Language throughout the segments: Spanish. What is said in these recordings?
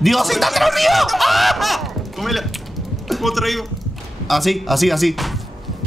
¡Dios, está atrás mío! ¡Ah! Comela. ¿Cómo traigo? Así, así, así.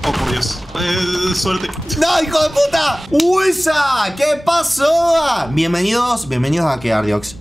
Oh, por Dios. Eh, suerte. ¡No, hijo de puta! ¡Uesa! ¿Qué pasó? Bienvenidos, bienvenidos a que Ardiox.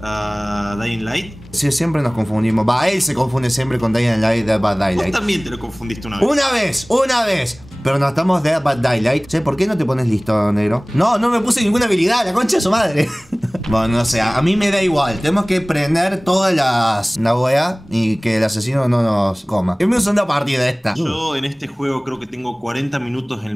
Ah, Dying Light. Sí, siempre nos confundimos. Va, él se confunde siempre con Dying Light, Dead by Vos Daylight. también te lo confundiste una vez. Una vez, una vez. Pero no estamos Dead by Daylight. Che, ¿por qué no te pones listo, negro? No, no me puse ninguna habilidad, la concha de su madre. bueno, no sé, a mí me da igual. Tenemos que prender todas las. La wea y que el asesino no nos coma. Es mi segunda partida esta. Yo en este juego creo que tengo 40 minutos en el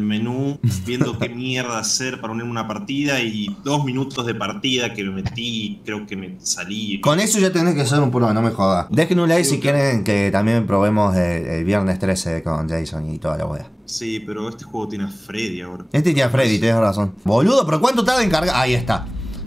menú viendo qué mierda hacer para unirme una partida y dos minutos de partida que me metí, creo que me salí. Con eso ya tenés que ser un puro, no me jodas. Dejen un like si quieren que también probemos el, el viernes 13 con Jason y toda la wea. Sí, pero este juego tiene a Freddy ahora. Este tiene a Freddy, tenés razón. Boludo, pero ¿cuánto tarda en cargar? Ahí está.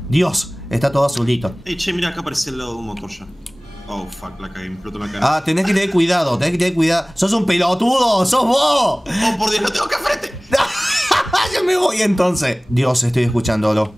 Dios, está todo azulito. Ey, che, mira, acá aparece el lado de un motor ya. Oh, fuck, la cagué, me explotó la cara. Ah, tenés que tener cuidado, tenés que tener cuidado. ¡Sos un pelotudo! ¡Sos vos! Oh, por Dios, lo tengo acá frente. Yo me voy entonces. Dios, estoy escuchándolo.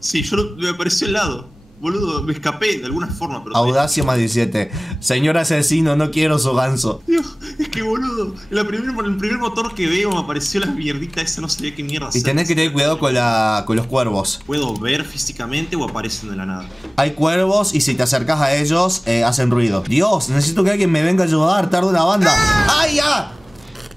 Sí, yo lo- me apareció al lado. Boludo, me escapé de alguna forma, pero. Audacia más 17. Señor asesino, no quiero su ganso. Dios, es que boludo, en la primer, el primer motor que veo me apareció la mierdita esa, no sabía qué mierda Y tenés que tener cuidado con, la, con los cuervos. ¿Puedo ver físicamente o aparecen de la nada? Hay cuervos y si te acercas a ellos, eh, hacen ruido. Dios, necesito que alguien me venga a ayudar. Tarda una banda. ¡Ay, ya!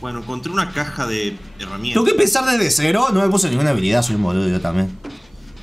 Bueno, encontré una caja de herramientas. Tengo que empezar desde cero. No me puse ninguna habilidad, soy un boludo yo también.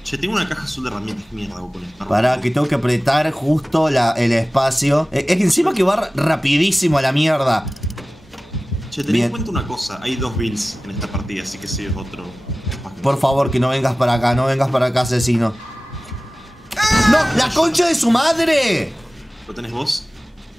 Che, tengo una caja azul de herramientas. ¿Qué mierda hago con esta? Para que tengo que apretar justo la- el espacio. Eh, es que encima que va rapidísimo a la mierda. Che, ten Bien. en cuenta una cosa. Hay dos bills en esta partida, así que si es otro. Por favor, que no vengas para acá, no vengas para acá, asesino. ¡No! ¡La concha de su madre! ¿Lo tenés vos?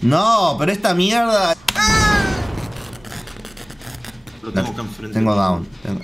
No, pero esta mierda. Lo tengo acá enfrente. Tengo down. tengo-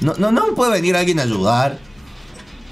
No, no, no puede venir alguien a ayudar.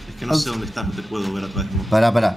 Es que no sé dónde estás, no te puedo ver a través de Pará, pará.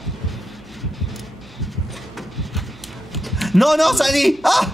¡No, no, salí! ¡Ah!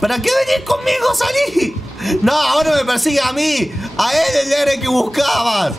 ¿Para qué venís conmigo, salí? No, ahora me persigue a mí. A él el que buscabas.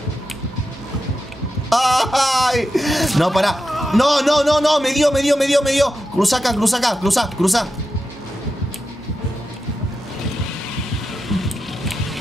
¡Ay! No, pará. No, no, no, no. Me dio, me dio, me dio, me dio. Cruza acá, cruza acá, cruza, cruza.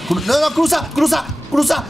Cru- No, no, cruza, cruza, cruza.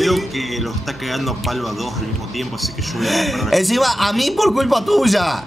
Veo que lo está cagando a palo a dos al mismo tiempo, así que yo voy a. Encima, a mí por culpa tuya.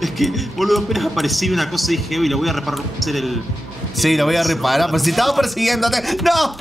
Es que, boludo, apenas aparecí una cosa y dije, y lo voy a reparar, hacer el... Sí, lo voy a reparar, pero si estaba persiguiéndote. ¡No!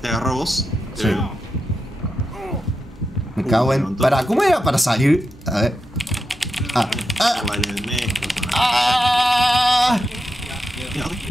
¿Te agarró vos? Sí. Eh, Me cago en. ¿cómo era para salir? A ver. Ah, ah, el ah.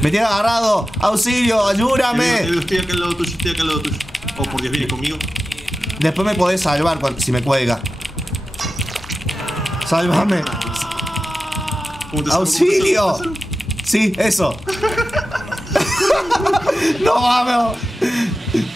Me tiene agarrado. Auxilio, ayúdame. Estoy acá al lado tuyo, estoy acá al lado tuyo. Oh, por Dios, viene conmigo. Después me podés salvar cuando- si me cuelga. Sálvame. ¡Auxilio! Sí, eso. no mames.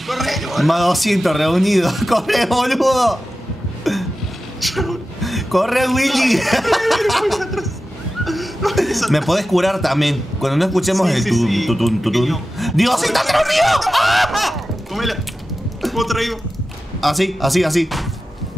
¡Corre, boludo! Más 200 reunidos. Corre, boludo. Corre, Willy. Me podés curar también. Cuando no escuchemos Sí, el sí, sí. tutun, tutun. Pequeño. ¡Dios, está atrás mío! ¡Comela! ¿Cómo traigo? Así, así, así.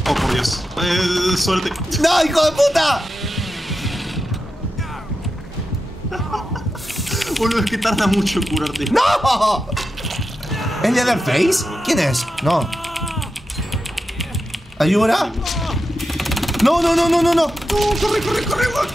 Oh, por Dios. Eh, suerte. ¡No, hijo de puta! Boludo, es que tarda mucho en curarte. ¡No! ¿Es Leatherface? ¿Quién es? No. ¿Ayuda? No, no, no, no, no, no. No, corre, corre, corre.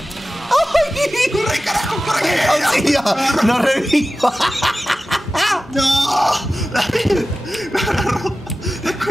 ¡Ay! Corre, carajo, corre. ¡Auxilio! ¡No revivo! No.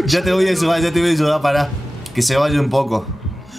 Ya te voy a ayudar, ya te voy a ayudar para que se vaya un poco.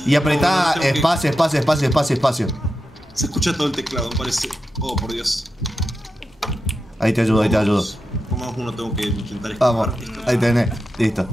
Y apretá que- espacio, espacio, espacio, espacio, espacio. Se escucha todo el teclado, parece. Oh, por Dios. Ahí te ayudo, ahí te ayudo. Como más uno tengo que intentar escapar. Vamos, ahí tenés. Listo.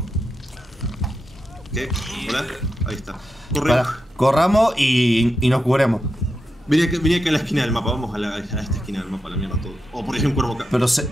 ¿Qué? ¿Hola? Ahí está. Corre. Para, corramos y, y nos cubremos. Vení acá, vení acá a la esquina del mapa. Vamos a, la- a esta esquina del mapa, a la mierda todo. Oh, por Dios, hay un cuervo acá. Pero se.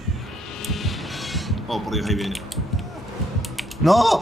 Oh, por Dios, ahí viene. ¡No!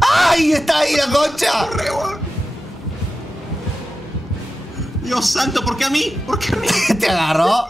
¡Ay! ¡Está ahí la concha! ¡Corre, weón! Dios santo, ¿por qué a mí? ¿Por qué a mí? ¿Te agarró?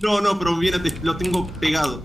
No, no, pero mírate, lo tengo pegado.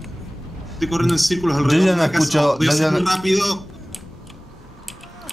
Estoy corriendo en círculos alrededor ya de no la casa. escucho- Voy a yo ya ser muy rápido.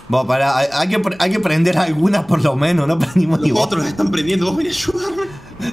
Bueno, para, hay, hay que, hay que prender algunas por lo menos, no prendimos ni Los vos. otros las están prendiendo, vos venís a ayudarme.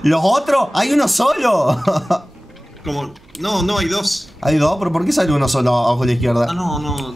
¿Los otros? Hay uno solo. Como, no, no, hay dos. hay dos, pero ¿por qué sale uno solo abajo a la Ah, izquierda? no, no.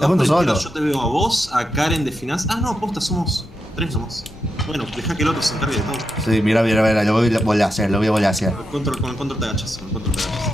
Es uno solo. Yo te veo a vos, a Karen de finanzas. Ah, no, posta, somos tres nomás. Bueno, deja que el otro se encargue de todo. Sí, mira, mira, mira, lo voy a a hacer, lo voy a a el control, con el control te agachas, con el control te agachas.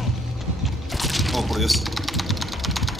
Oh, por Dios.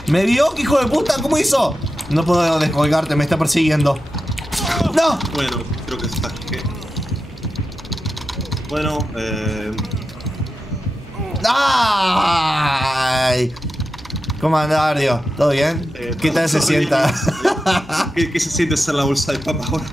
¿Me vio, hijo de puta? ¿Cómo hizo? No puedo descolgarte, me está persiguiendo. ¡No! Bueno, creo que está. ¿qué? Bueno, eh. ¡Ay! ¿Cómo anda, Ardio? ¿Todo bien? eh, ¿Qué tal se sienta? ¿Qué, qué se siente ser la bolsa de papa ahora?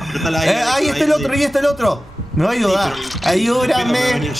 Apretala ahí, Eh, ahí está el otro, ahí está el otro. Me va a ayudar. Ayúdame.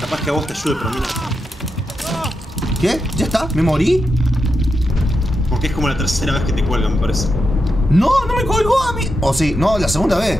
Capaz que a vos te ayude, pero a mí no. ¿Qué? ¿Ya está? ¿Me morí? Porque es como la tercera vez que te cuelgan, me parece. No, no me colgó a mí. O sí, no, la segunda vez.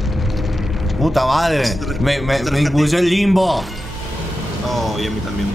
Puta madre. Me, me, me incluyó el limbo. Oh, y a mí también.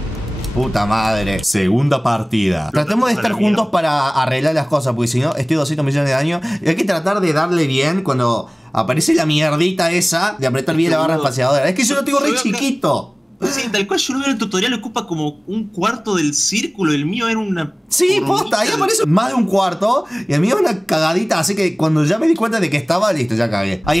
Puta madre. Segunda partida. Tratemos de estar juntos para arreglar las cosas, porque si no, estoy 200 millones de años. Y hay que tratar de darle bien cuando aparece la mierdita esa de apretar bien la barra espaciadora. Es que yo lo tengo re chiquito. Sí, tal cual yo lo veo en el tutorial, ocupa como un cuarto del círculo, el mío era una... Sí, posta, ahí aparece más de un cuarto y a mí es una cagadita, así que cuando ya me di cuenta de que estaba, listo, ya cagué. Ahí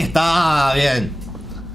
está, bien.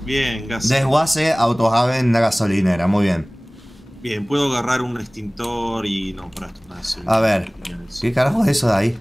Bien, gas. Desguace autojave en la gasolinera, muy bien. Bien, puedo agarrar un extintor y... No, para esto nada, soy- A ver, ¿qué carajo es eso de ahí?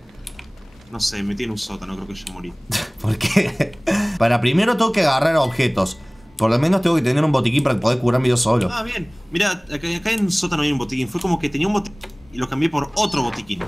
No sé, metí en un sótano, creo que ya morí. ¿Por qué? Para primero tengo que agarrar objetos. Por lo menos tengo que tener un botiquín para poder curarme yo solo. Ah, bien. Mira, acá, acá en sótano hay un botiquín. Fue como que tenía un botiquín y lo cambié por otro botiquín.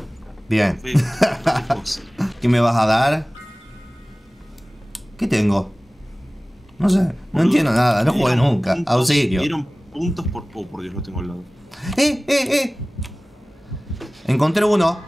Bien. Fue-. ¿Qué me vas a dar? ¿Qué tengo? No sé, no entiendo nada, no jugué nunca. puntos- Auxilio. Dieron puntos por... Oh, por Dios, lo tengo al lado. ¡Eh, eh, eh! Encontré uno.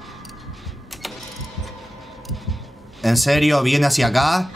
¿En serio? ¿Viene hacia acá?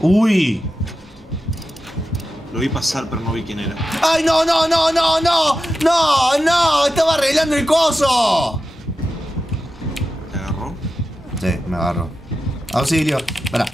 ¡Uy! Lo vi pasar, pero no vi quién era. ¡Ay, no, no, no, no, no! ¡No, no! ¡Estaba arreglando el coso! ¿Te agarró? Sí, me agarro. Auxilio. Espera.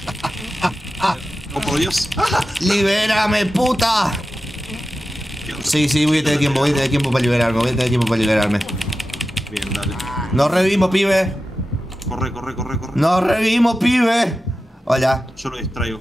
Oh, por Dios. ¡Ah! ¡Libérame, puta! Sí, sí, voy a tener tiempo, voy a tener tiempo para liberarme, voy a tener tiempo para liberarme. Bien, dale. Nos revimos, pibe. Corre, corre, corre, corre. Nos revimos, pibe. Hola. Yo lo distraigo.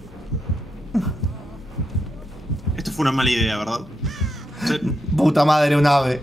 Fue una mala idea, ¿verdad? Puta madre, un ave.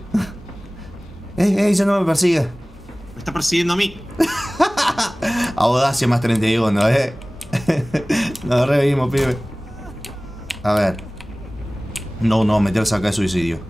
Ey, ey, ya no me persigue. me está persiguiendo a mí. Audacia más 31, eh. Nos revimos, pibe. A ver. No, no, meterse acá es suicidio.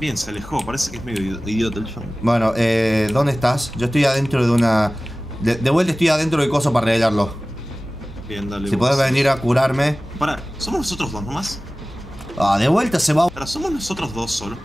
Bien, se alejó. Parece que es medio idi- idiota el show. Bueno, eh, ¿dónde estás? Yo estoy adentro de una. De, de vuelta estoy adentro del coso para arreglarlo. Bien, dale. Si podés venir a curarme. Pará, ¿somos nosotros dos nomás? Ah, de vuelta se va. Pará, ¿somos nosotros dos solo?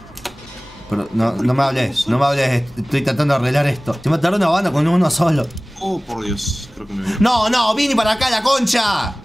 Pero no, no me hables, no me hables. Estoy tratando de arreglar esto. Se me tarda una banda con uno solo. Oh, por Dios. Creo que me vio. No, no, vine para acá, la concha.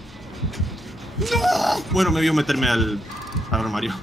Bueno, me vio meterme al, al armario.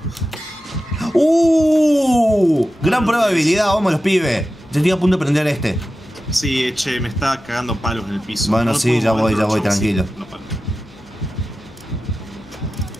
¡Uh! Gran prueba de habilidad, vamos los pibes. Ya estoy a punto de prender este. Sí, che, me está cagando palos en el piso. Bueno, No sí, ya voy, ya voy, tranquilo.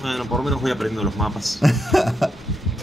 Bueno, por lo menos voy aprendiendo los mapas.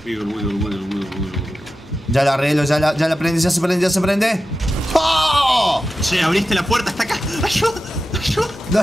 Wiggle, wiggle, wiggle, wiggle, wiggle. Ya la arreglo, ya la, ya la prende, ya se prende, ya se prende. ¡Oh! Che, abriste la puerta, está acá. ¡Ayuda! ¡Ayuda! No.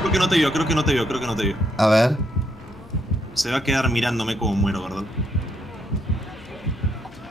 Creo que no te vio, creo que no te vio, creo que no te vio. A ver. Se va a quedar mirándome como muero, ¿verdad?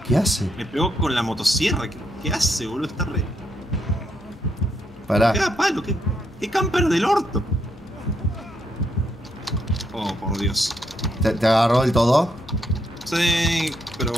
¿Qué hace? Me pegó con la motosierra. ¿Qué, qué hace, boludo? Está re. Pará. Queda palo, qué, qué camper del orto. Oh, por Dios. ¿Te, te agarró el todo? Sí, pero.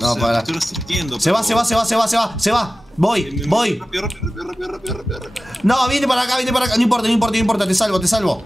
No, o sea, para. Estoy resistiendo. Se va, se va, se va, se va, se va, se va. Eh, Voy, me- voy. Rápido, rápido, rápido, rápido, rápido, rápido, rápido. No, viene para acá, viene para acá. No importa, no importa, no importa, te salvo, te salvo.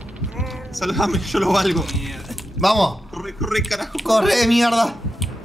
Salvame, yo lo valgo. Vamos. Corre, corre, carajo. Corre de mierda.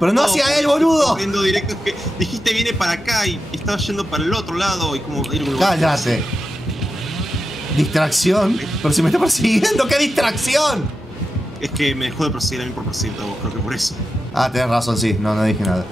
Pero no hacia él, boludo. Corriendo directo, es que dijiste viene para acá y estaba yendo para el otro lado y como. Cállate. Distracción. Pero si me está persiguiendo, ¡qué distracción! Es que me dejó de perseguir a mí por perseguirte a vos, creo que por eso. Ah, tenés razón, sí. No, no dije nada.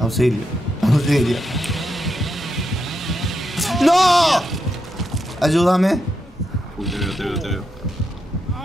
Auxilio. Auxilio. ¡No! Ayúdame. Uy, te veo, te veo, te veo.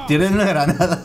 Tiré una granada.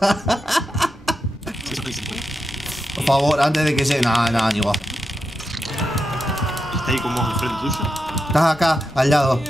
Sí. Por favor, antes de que llegue. No, no, ni vos. Está ahí con vos enfrente tuyo. Estás acá, al lado.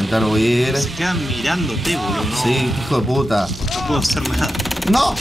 Intentar huir. Se quedan mirándote, boludo. No, Sí, hijo de puta. no puedo hacer nada. ¡No!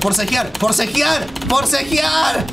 ¡Forcejear! ¡Forcejear! ¡Forcejear!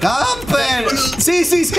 ¡Camper! ¡Sí, sí, sí!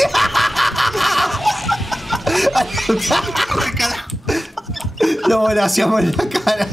Lo volaseamos en la cara.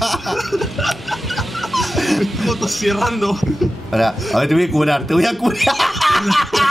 Foto cerrando. Pará, a ver, te voy a curar, te voy a curar.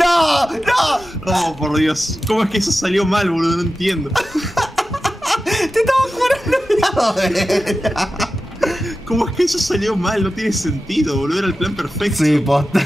¡No! ¡No! Oh, por Dios. ¿Cómo es que eso salió mal, boludo? No entiendo. ¡Te estaba curando! ¿Cómo es que eso salió mal? No tiene sentido, boludo. Era el plan perfecto. Sí, posta.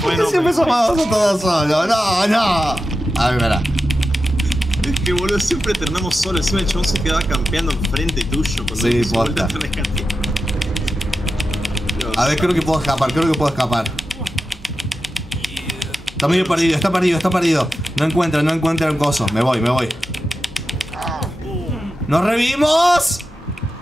¿Por Bueno, qué siempre bueno. somos todos solos? No, no. A ver, verá. Es que, boludo, siempre terminamos solos. Encima el chabón se quedaba campeando enfrente tuyo. Cuando Sí, posta. rescate. A ver, creo que puedo escapar, creo que puedo escapar. Está medio perdido, está perdido, está perdido. No encuentra, no encuentra un coso. Me voy, me voy. ¡Nos revimos!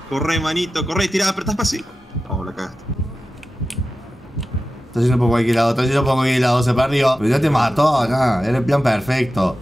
Corre, manito, corre, tira, apretás para así. Oh, la cagaste. Está yendo por cualquier lado, está yendo por cualquier lado, se perdió. Pero ya te mató, no, era el plan perfecto.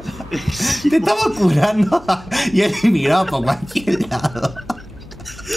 te estaba curando y él miraba por cualquier lado.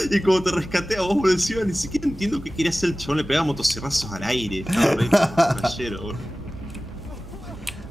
Y como te rescaté a vos por encima, ni siquiera entiendo qué quería hacer el chabón. Le pegaba motosierrazos al aire. Estaba re flashero, boludo.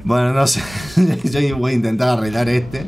Bueno, no sé. Yo voy a intentar arreglar este.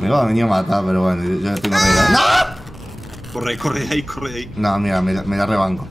Me va a venir a matar, pero bueno, yo ya tengo arreglado. ¡No! Corre, corre de ahí, corre de ahí. No, mira, me, la- me la rebanco.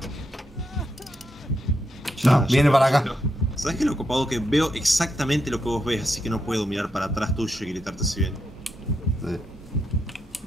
No, viene para acá. ¿Sabes qué es lo copado? Que veo exactamente lo que vos ves, así que no puedo mirar para atrás tuyo y gritarte si bien. Sí.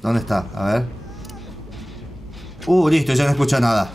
¿Dónde está? A ver. Uh, listo, ya no escucho nada.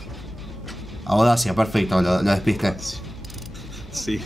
Audacia, perfecto, lo, lo despisté. Sí.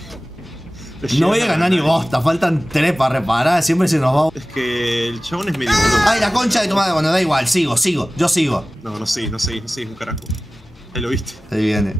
No voy a ganar ni bosta, faltan tres para reparar, siempre se nos va. Es que el chabón es medio. Ay, la concha de tu madre, bueno, da igual, sigo, sigo, yo sigo. No, no sé, no sé, no sé, es un carajo. Ahí lo viste. Ahí viene.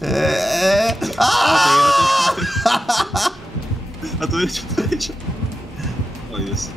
Eh, ¡Ah! A tu derecha, a tu derecha. Ay, Dios.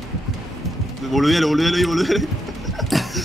Boludealo, boludealo ahí, boludealo ahí.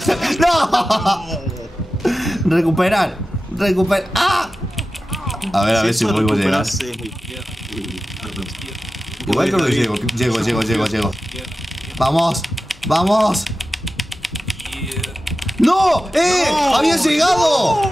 ¡No! Recuperar, recuperar. ¡Ah! A ver, a ver si vuelvo a llegar. Igual creo que llego, llego, llego, llego, llego. Vamos, vamos. ¡No! ¡Eh! No, ¡Había llegado! no.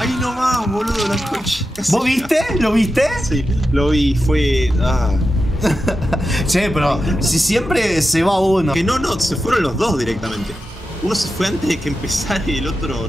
Ahí nomás, boludo, la. Casi ¿Vos viste? ¿Lo viste? Sí, lo vi, fue. Ah. Che, pero si siempre se va uno. Que no, no, se fueron los dos directamente. Uno se fue antes de que empezara y el otro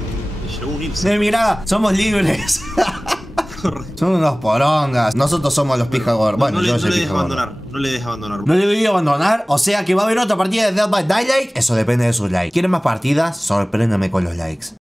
llegó a unirse. Eh, mirá, somos libres. Son unos porongas. Nosotros somos los pija gordos. Bueno, no, le, yo no le dejes abandonar, no le dejes abandonar. No le voy a abandonar, o sea que va a haber otra partida de Dead by Daylight. Eso depende de sus likes. ¿Quieren más partidas? Sorpréndame con los likes.